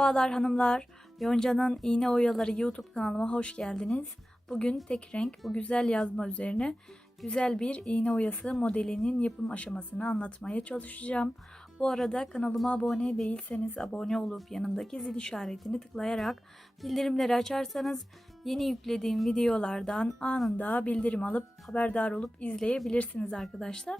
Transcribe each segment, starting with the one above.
Merhabalar hanımlar. Yonca'nın İğne Oyaları YouTube kanalıma hoş geldiniz. Bugün tek renk bu güzel yazma üzerine güzel bir iğne oyası modelinin yapım aşamasını anlatmaya çalışacağım. Bu arada kanalıma abone değilseniz abone olup yanındaki zil işaretini tıklayarak bildirimleri açarsanız yeni yüklediğim videolardan anında bildirim alıp haberdar olup izleyebilirsiniz arkadaşlar.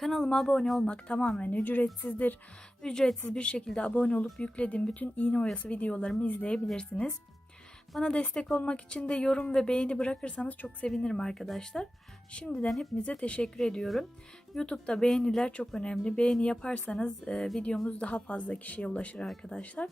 Kanalıma abone olmak tamamen ücretsizdir. Ücretsiz bir şekilde abone olup yüklediğim bütün iğne oyası videolarımı izleyebilirsiniz. Bana destek olmak için de yorum ve beğeni bırakırsanız çok sevinirim arkadaşlar. Şimdiden hepinize teşekkür ediyorum. YouTube'da beğeniler çok önemli. Beğeni yaparsanız e, videomuz daha fazla kişiye ulaşır arkadaşlar.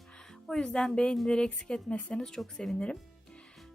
O yüzden beğenileri eksik etmezseniz çok sevinirim.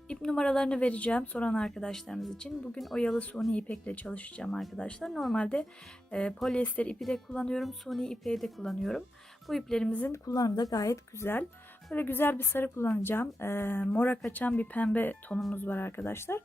İp numaralarını vereceğim soran arkadaşlarımız için. Bugün oyalı suni ipekle çalışacağım arkadaşlar. Normalde e, polyester ipi de kullanıyorum. Suni ipeği de kullanıyorum. Bu iplerimizin kullanımı da gayet güzel. Böyle güzel bir sarı kullanacağım. E, mora kaçan bir pembe tonumuz var arkadaşlar.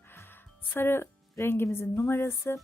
Sarı rengimizin numarası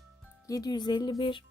751.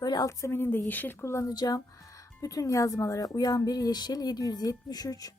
Böyle alt zemininde yeşil kullanacağım. Bütün yazmalara uyan bir yeşil 773.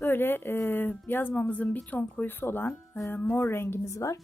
Böyle e, yazmamızın bir ton koyusu olan e, mor rengimiz var.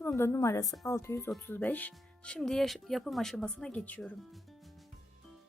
Bunun da numarası 635. Şimdi yapım aşamasına geçiyorum.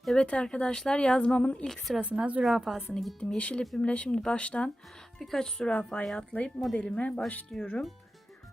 Evet arkadaşlar yazmamın ilk sırasına zürafasını gittim. Yeşil ipimle şimdi baştan birkaç zürafayı atlayıp modelime başlıyorum.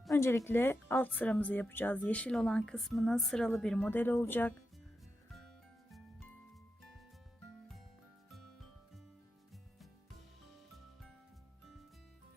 Öncelikle alt sıramızı yapacağız. Yeşil olan kısmına sıralı bir model olacak.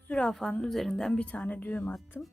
Zürafanın üzerinden bir tane düğüm attım.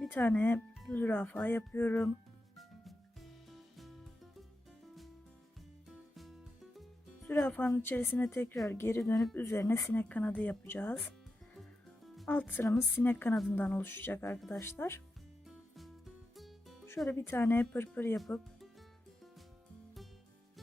Bir tane zürafa yapıyorum. Zürafanın içerisine tekrar geri dönüp üzerine sinek kanadı yapacağız. Alt sıramız sinek kanadından oluşacak arkadaşlar. Şöyle bir tane pırpır yapıp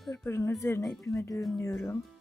pırpırın üzerine ipimi düğümlüyorum.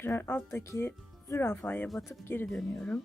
Tekrar alttaki zürafaya batıp geri dönüyorum.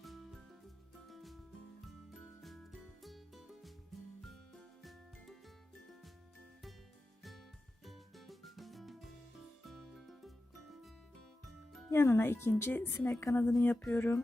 Yanına ikinci sinek kanadını yapıyorum.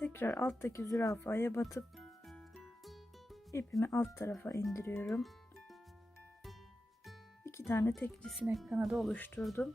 Tekrar alttaki zürafaya batıp ipimi alt tarafa indiriyorum. İki tane tekli sinek kanadı oluşturdum.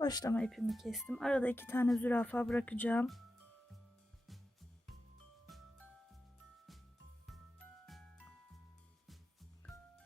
Başlama ipimi kestim. Arada iki tane zürafa bırakacağım.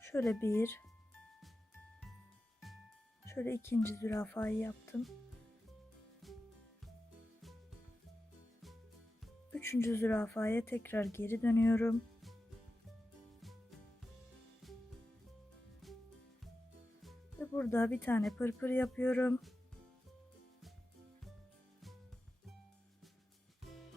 Şöyle bir. Şöyle ikinci zürafayı yaptım. Üçüncü zürafaya tekrar geri dönüyorum. Ve burada bir tane pırpır yapıyorum.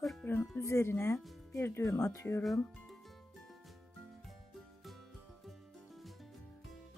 Pırpırın üzerine bir düğüm atıyorum.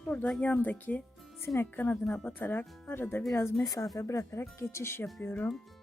Burada yandaki sinek kanadına batarak arada biraz mesafe bırakarak geçiş yapıyorum.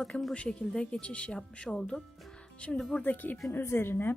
Bakın bu şekilde geçiş yapmış olduk. Şimdi buradaki ipin üzerine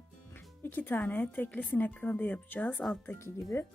iki tane tekli sinek kanadı yapacağız alttaki gibi.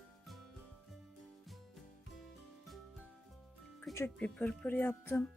Küçük bir pırpır yaptım.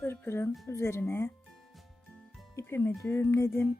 Pırpırın üzerine ipimi düğümledim.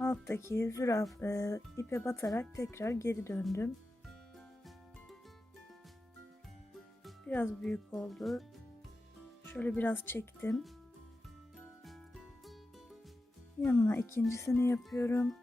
Alttaki züraf e, ipe batarak tekrar geri döndüm. Biraz büyük oldu. Şöyle biraz çektim. Yanına ikincisini yapıyorum.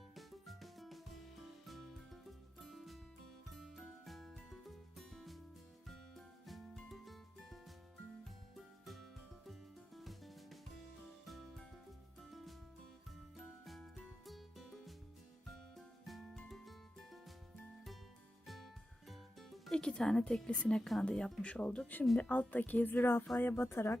İki tane tekli sinek kanadı yapmış olduk. Şimdi alttaki zürafaya batarak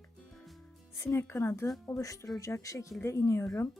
sinek kanadı oluşturacak şekilde iniyorum.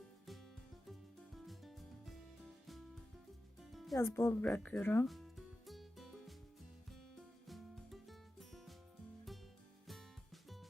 Biraz bol bırakıyorum.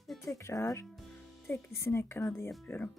Ve tekrar tekli sinek kanadı yapıyorum.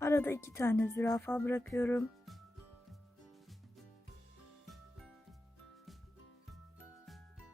Arada iki tane zürafa bırakıyorum.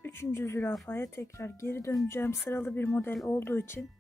Üçüncü zürafaya tekrar geri döneceğim. Sıralı bir model olduğu için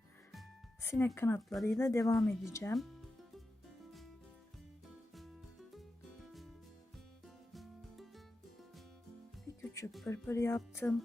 sinek kanatlarıyla devam edeceğim. Bir küçük pırpır yaptım.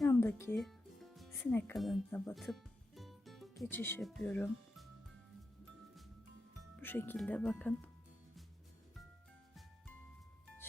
Yandaki sinek kanadına batıp geçiş yapıyorum. Bu şekilde bakın.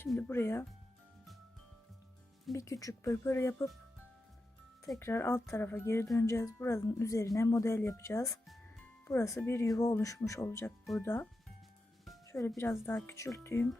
Şimdi buraya bir küçük pırpır yapıp tekrar alt tarafa geri döneceğiz. Buranın üzerine model yapacağız. Burası bir yuva oluşmuş olacak burada. Şöyle biraz daha küçülteyim.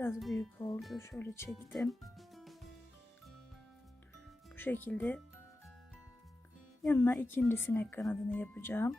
Biraz büyük oldu. Şöyle çektim. Bu şekilde yanına ikinci sinek kanadını yapacağım.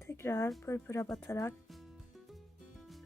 Tekrar pırpıra batarak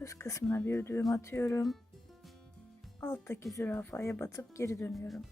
üst kısmına bir düğüm atıyorum alttaki zürafaya batıp geri dönüyorum.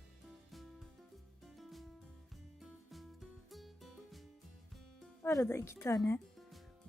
Arada iki tane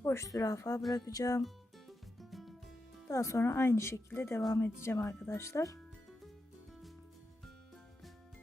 boş zürafa bırakacağım. Daha sonra aynı şekilde devam edeceğim arkadaşlar.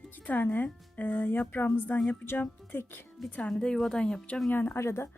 İki tane e, yaprağımızdan yapacağım. Tek bir tane de yuvadan yapacağım. Yani arada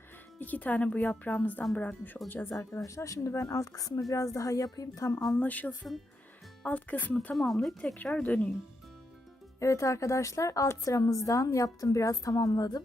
iki tane bu yaprağımızdan bırakmış olacağız arkadaşlar. Şimdi ben alt kısmı biraz daha yapayım tam anlaşılsın alt kısmı tamamlayıp tekrar döneyim. Evet arkadaşlar alt sıramızdan yaptım biraz tamamladım.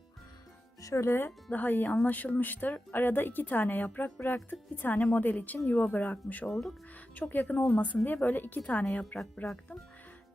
Şöyle daha iyi anlaşılmıştır. Arada iki tane yaprak bıraktık. Bir tane model için yuva bırakmış olduk. Çok yakın olmasın diye böyle iki tane yaprak bıraktım.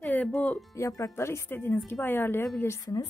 Ee, bu yaprakları istediğiniz gibi ayarlayabilirsiniz.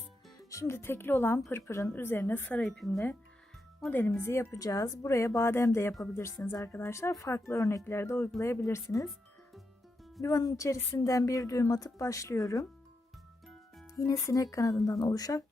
Şimdi tekli olan pırpırın üzerine sarı ipimle modelimizi yapacağız. Buraya badem de yapabilirsiniz arkadaşlar. Farklı örneklerde uygulayabilirsiniz. Yuvanın içerisinden bir düğüm atıp başlıyorum. Yine sinek kanadından oluşan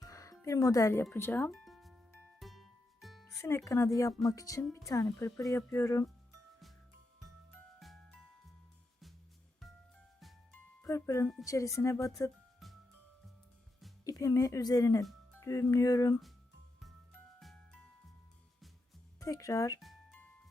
bir model yapacağım. Sinek kanadı yapmak için bir tane pırpır yapıyorum. Pırpırın içerisine batıp ipimi üzerine düğümlüyorum. Tekrar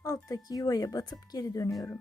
alttaki yuvaya batıp geri dönüyorum.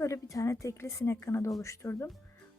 Böyle bir tane tekli sinek kanadı oluşturdum.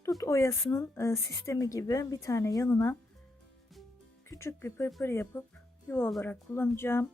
Dut oyasının e, sistemi gibi bir tane yanına küçük bir pırpır yapıp yuva olarak kullanacağım.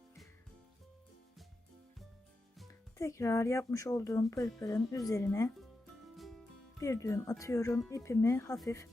Tekrar yapmış olduğum pırpırın üzerine bir düğüm atıyorum. İpimi hafif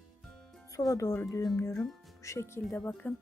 sola doğru düğümlüyorum. Bu şekilde bakın.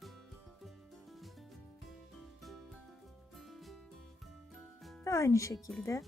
Ve aynı şekilde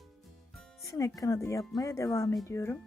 sinek kanadı yapmaya devam ediyorum.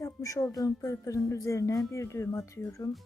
Yapmış olduğum pırpırın üzerine bir düğüm atıyorum.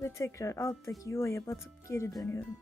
Ve tekrar alttaki yuvaya batıp geri dönüyorum.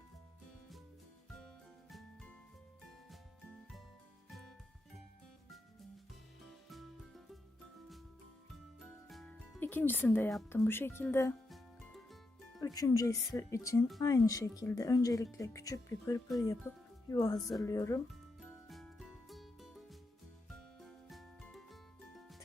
İkincisini de yaptım bu şekilde. Üçüncüsü için aynı şekilde öncelikle küçük bir pırpır yapıp yuva hazırlıyorum.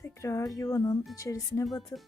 Tekrar yuvanın içerisine batıp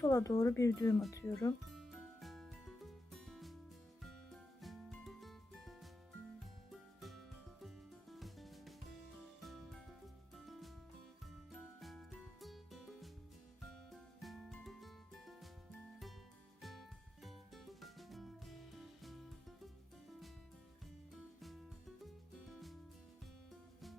sola doğru bir düğüm atıyorum.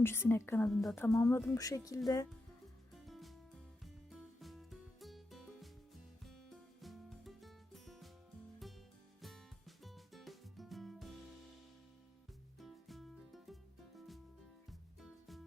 Üçüncü sinek kanadını da tamamladım bu şekilde.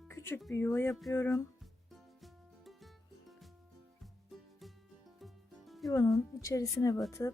Küçük bir yuva yapıyorum. Yuvanın içerisine batıp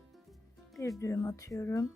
bir düğüm atıyorum.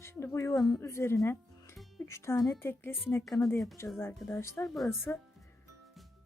Şimdi bu yuvanın üzerine 3 tane tekli sinek kanadı yapacağız arkadaşlar. Burası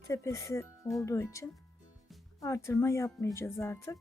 tepesi olduğu için artırma yapmayacağız artık.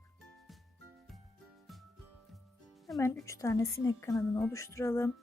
Hemen 3 tane sinek kanadını oluşturalım.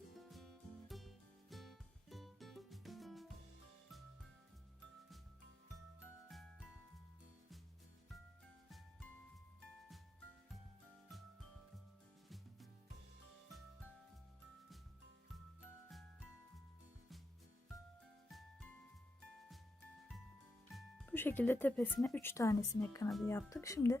Bu şekilde tepesine 3 tane sinek kanadı yaptık. Şimdi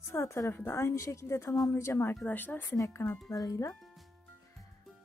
sağ tarafı da aynı şekilde tamamlayacağım arkadaşlar sinek kanatlarıyla.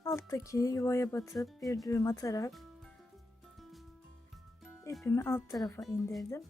Alttaki yuvaya batıp bir düğüm atarak ipimi alt tarafa indirdim.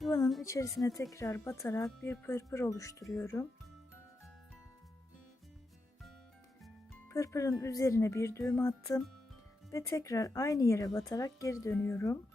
Yuvanın içerisine tekrar batarak bir pırpır oluşturuyorum. Pırpırın üzerine bir düğüm attım ve tekrar aynı yere batarak geri dönüyorum.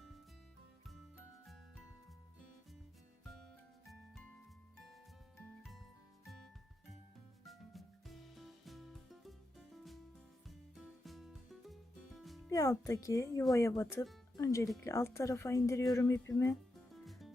Bir alttaki yuvaya batıp öncelikle alt tarafa indiriyorum ipimi.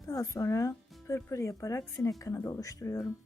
Daha sonra pırpır yaparak sinek kanadı oluşturuyorum.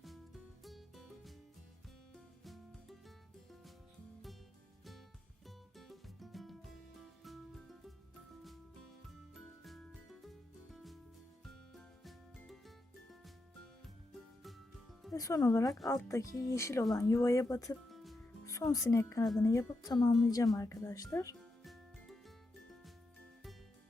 Ve son olarak alttaki yeşil olan yuvaya batıp son sinek kanadını yapıp tamamlayacağım arkadaşlar.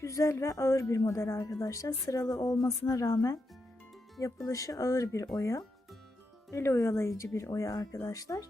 Güzel ve ağır bir model arkadaşlar. Sıralı olmasına rağmen yapılışı ağır bir oya. El oyalayıcı bir oya arkadaşlar.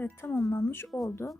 Evet tamamlanmış oldu.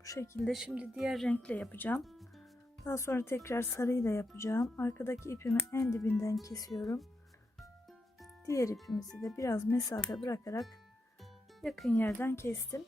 Bu şekilde şimdi diğer renkle yapacağım. Daha sonra tekrar sarıyla yapacağım. Arkadaki ipimi en dibinden kesiyorum. Diğer ipimizi de biraz mesafe bırakarak yakın yerden kestim.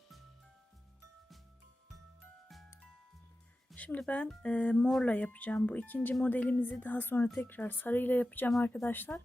Şimdi ben e, morla yapacağım bu ikinci modelimizi. Daha sonra tekrar sarıyla yapacağım arkadaşlar.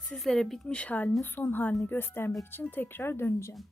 Sizlere bitmiş halini, son halini göstermek için tekrar döneceğim.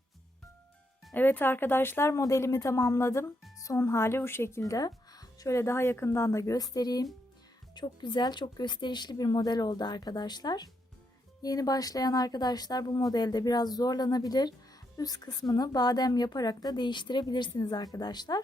Evet arkadaşlar modelimi tamamladım. Son hali bu şekilde. Şöyle daha yakından da göstereyim. Çok güzel, çok gösterişli bir model oldu arkadaşlar. Yeni başlayan arkadaşlar bu modelde biraz zorlanabilir. Üst kısmını badem yaparak da değiştirebilirsiniz arkadaşlar.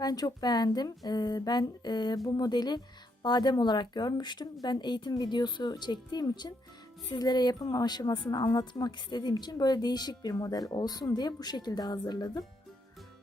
Ben çok beğendim. Ee, ben e, bu modeli badem olarak görmüştüm. Ben eğitim videosu çektiğim için sizlere yapım aşamasını anlatmak istediğim için böyle değişik bir model olsun diye bu şekilde hazırladım.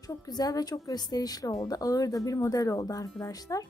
Çok güzel ve çok gösterişli oldu. Ağır da bir model oldu arkadaşlar.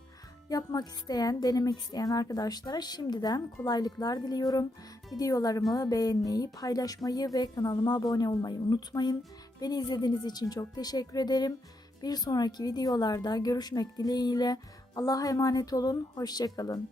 Yapmak isteyen, denemek isteyen arkadaşlara şimdiden kolaylıklar diliyorum. Videolarımı beğenmeyi, paylaşmayı ve kanalıma abone olmayı unutmayın. Beni izlediğiniz için çok teşekkür ederim. Bir sonraki videolarda görüşmek dileğiyle. Allah'a emanet olun. Hoşçakalın.